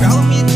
you. Wrote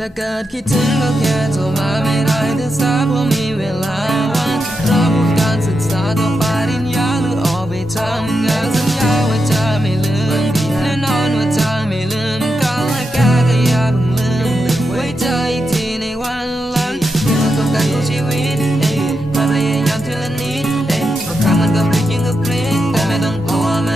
ถ้าเกิดคิดถึงก็แค่โทรมาไม่ได้ถึงสายเพรามีเวลาว่างรับผลการศึกษาต่อปริญญาหรือออกไปทำงาน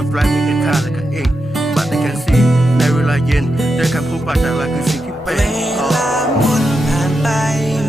วันนี้คือเรียลไฟล์มีกันค่าและกันเอง but I can see ในเวลาเย็นได้คำพูดปากจากเราคือสิ่งที่เป็นเวลาหมุนผ่านไป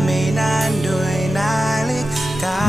ไม่นานด้วยนาฬิกา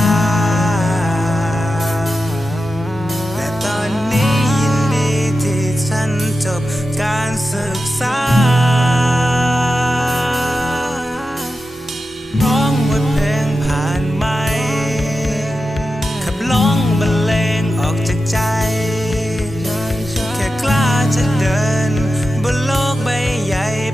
แต่ตอนนี้ยินดีที่ฉันจบการศึกษา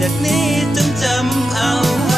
จากนี้จงจำเอา